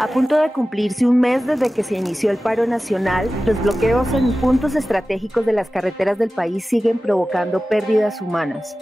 A punto de cumplirse un mes desde que se inició el paro nacional, los bloqueos en puntos estratégicos de las carreteras del país siguen provocando pérdidas humanas.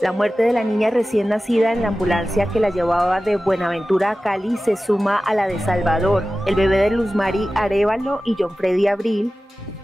La muerte de la niña recién nacida en la ambulancia que la llevaba de Buenaventura a Cali se suma a la de Salvador, el bebé de Luzmari Arevalo y John Freddy Abril,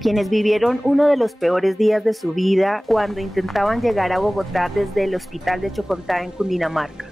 quienes vivieron uno de los peores días de su vida cuando intentaban llegar a Bogotá desde el hospital de Chocontá en Cundinamarca.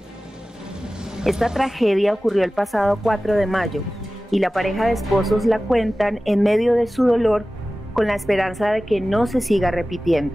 Esta tragedia ocurrió el pasado 4 de mayo y la pareja de esposos la cuentan en medio de su dolor con la esperanza de que no se siga repitiendo.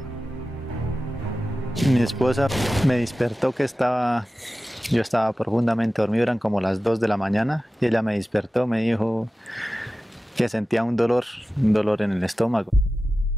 Mi esposa me despertó que estaba, yo estaba profundamente dormido, eran como las 2 de la mañana y ella me despertó, me dijo que sentía un dolor, un dolor en el estómago.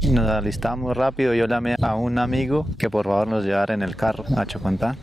Nos alistamos rápido, yo llamé a un amigo que por favor nos llevara en el carro a Chocontá.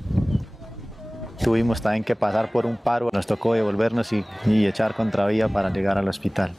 Tuvimos también que pasar por un paro, nos tocó devolvernos y, y echar contravía para llegar al hospital.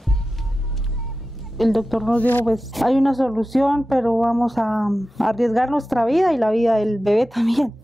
El doctor nos dijo, pues hay una solución, pero vamos a, arriesgar nuestra vida y la vida del bebé también.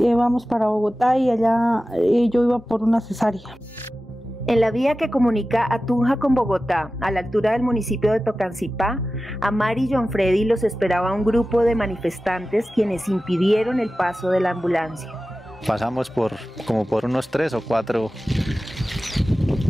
Y vamos para Bogotá y allá y yo iba por una cesárea. En la vía que comunica a Tunja con Bogotá, a la altura del municipio de Tocancipá, a Mari y John Freddy los esperaba un grupo de manifestantes quienes impidieron el paso de la ambulancia. Pasamos por como por unos tres o cuatro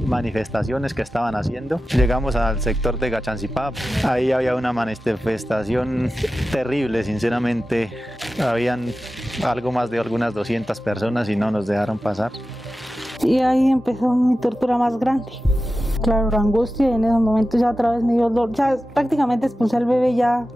manifestaciones que estaban haciendo. Llegamos al sector de Gachancipá, ahí había una manifestación terrible, sinceramente. Habían algo más de algunas 200 personas y no nos dejaron pasar. Y ahí empezó mi tortura más grande. Claro, la angustia y en esos momentos ya otra vez me dio dolor. Ya prácticamente expulsé al bebé ya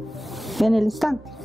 en el instante.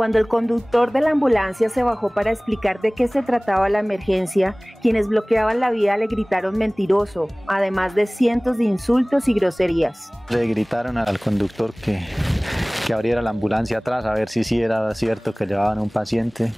Cuando el conductor de la ambulancia se bajó para explicar de qué se trataba la emergencia, quienes bloqueaban la vía le gritaron mentiroso, además de cientos de insultos y groserías. Le gritaron al conductor que, que abriera la ambulancia atrás a ver si sí era cierto que llevaban un paciente.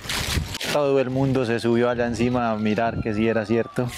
Todo el mundo se subió allá encima a mirar que sí era cierto.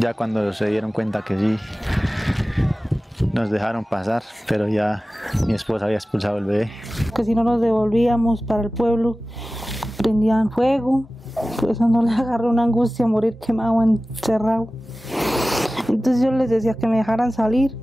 Ya cuando se dieron cuenta que sí, nos dejaron pasar, pero ya mi esposa había expulsado el bebé. Que si no nos devolvíamos para el pueblo, prendían fuego. Por eso no le agarró una angustia morir quemado, encerrado. Entonces yo les decía que me dejaran salir.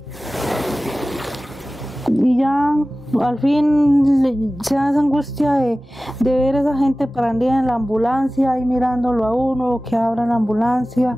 Y ya al fin se da esa angustia de, ver a esa gente prendida en la ambulancia y mirándolo a uno, que abran la ambulancia.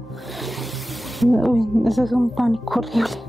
Uy, eso es un pánico horrible.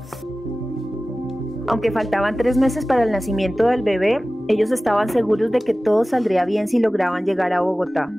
Aunque faltaban tres meses para el nacimiento del bebé, ellos estaban seguros de que todo saldría bien si lograban llegar a Bogotá.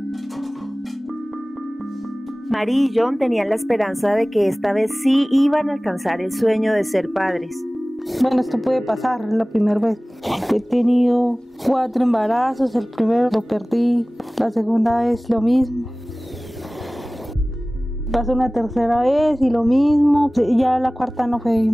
Mari y John tenían la esperanza de que esta vez sí iban a alcanzar el sueño de ser padres. Bueno, esto puede pasar, la primera vez. He tenido cuatro embarazos, el primero lo perdí, la segunda vez lo mismo. Pasó una tercera vez y lo mismo, ya la cuarta no fue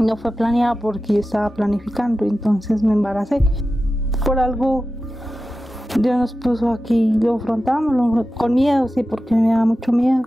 no fue planeada porque yo estaba planificando, entonces me embaracé. Por algo Dios nos puso aquí, lo afrontamos con miedo, sí, porque me da mucho miedo.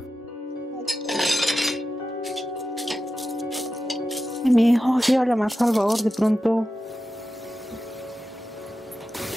Mi hijo se iba a Salvador, de pronto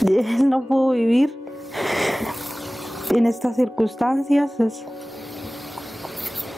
él no pudo vivir en estas circunstancias,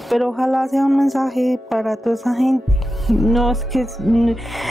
pero ojalá sea un mensaje para toda esa gente no es que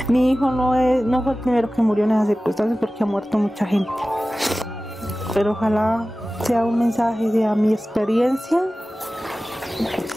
mi hijo no, es, no fue el primero que murió en esas circunstancias porque ha muerto mucha gente. Pero ojalá sea un mensaje de mi experiencia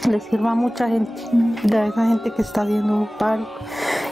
le sirva a mucha gente, de esa gente que está haciendo paro,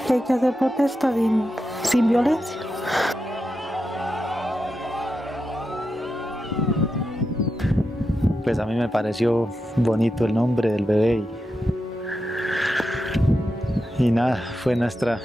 que hay que hacer protesta sin, sin violencia. Pues a mí me pareció bonito el nombre del bebé y nada, fue nuestra,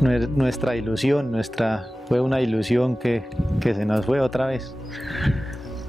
nuestra ilusión, nuestra, fue una ilusión que, que se nos fue otra vez.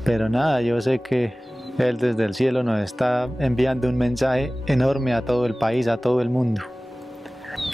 Pero nada, yo sé que Él desde el cielo nos está enviando un mensaje enorme a todo el país, a todo el mundo.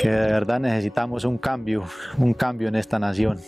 Que de verdad necesitamos un cambio, un cambio en esta nación.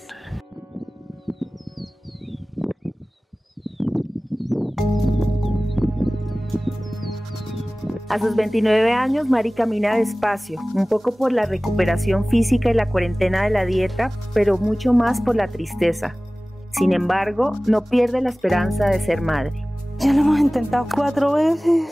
A sus 29 años, Mari camina despacio, un poco por la recuperación física y la cuarentena de la dieta, pero mucho más por la tristeza. Sin embargo, no pierde la esperanza de ser madre. Ya lo hemos intentado cuatro veces.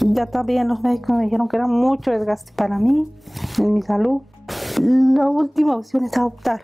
Ya también los médicos me dijeron que era mucho desgaste para mí, en mi salud. La última opción es adoptar.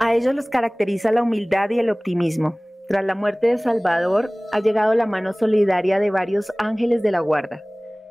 A ellos los caracteriza la humildad y el optimismo. Tras la muerte de Salvador, ha llegado la mano solidaria de varios ángeles de la guarda.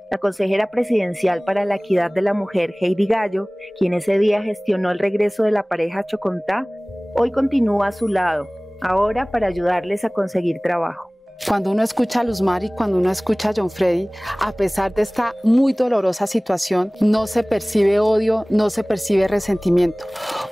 La consejera presidencial para la equidad de la mujer, Heidi Gallo, quien ese día gestionó el regreso de la pareja Chocontá, hoy continúa a su lado, ahora para ayudarles a conseguir trabajo. Cuando uno escucha a Luzmar y cuando uno escucha a John Freddy, a pesar de esta muy dolorosa situación, no se percibe odio, no se percibe resentimiento.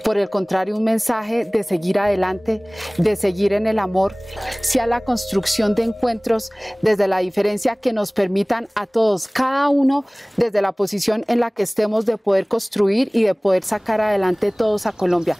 Por el contrario, un mensaje de seguir adelante, de seguir en el amor, sea la construcción de encuentros desde la diferencia que nos permitan a todos, cada uno desde la posición en la que estemos de poder construir y de poder sacar adelante todos a Colombia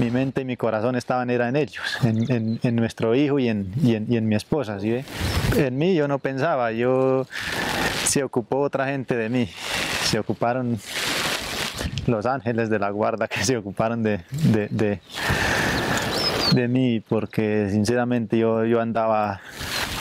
mi mente y mi corazón estaban era en ellos, en, nuestro hijo y en, mi esposa, ¿sí? En mí yo no pensaba, yo se ocupó otra gente de mí, se ocuparon los ángeles de la guarda que se ocuparon de, mí, porque sinceramente yo andaba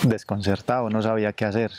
desconcertado, no sabía qué hacer.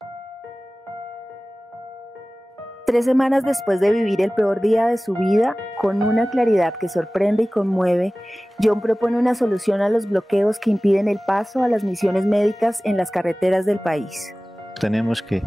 Tres semanas después de vivir el peor día de su vida, con una claridad que sorprende y conmueve, John propone una solución a los bloqueos que impiden el paso a las misiones médicas en las carreteras del país. Tenemos que,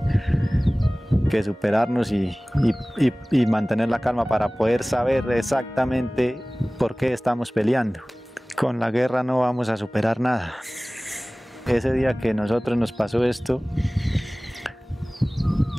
que superarnos y, y mantener la calma para poder saber exactamente por qué estamos peleando. Con la guerra no vamos a superar nada. Ese día que nosotros nos pasó esto,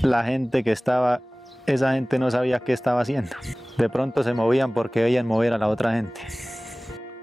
la gente que estaba esa gente no sabía qué estaba haciendo. De pronto se movían porque veían mover a la otra gente.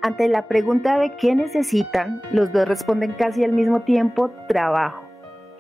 Ante la pregunta de qué necesitan, los dos responden casi al mismo tiempo, trabajo.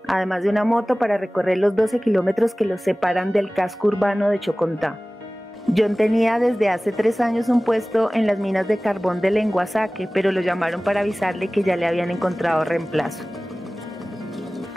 Además de una moto para recorrer los 12 kilómetros que los separan del casco urbano de Chocontá. John tenía desde hace tres años un puesto en las minas de carbón de Lenguasaque, pero lo llamaron para avisarle que ya le habían encontrado reemplazo.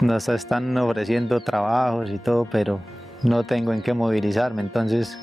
Nos están ofreciendo trabajos y todo, pero no tengo en qué movilizarme, entonces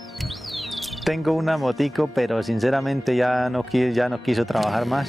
tengo una motico, pero sinceramente ya no, ya no quiso trabajar más,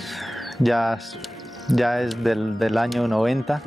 ya, ya es del, año 90,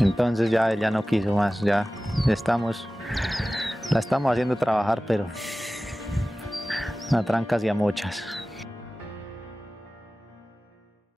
entonces ya, no quiso más, ya estamos, la estamos haciendo trabajar, pero a trancas y a muchas.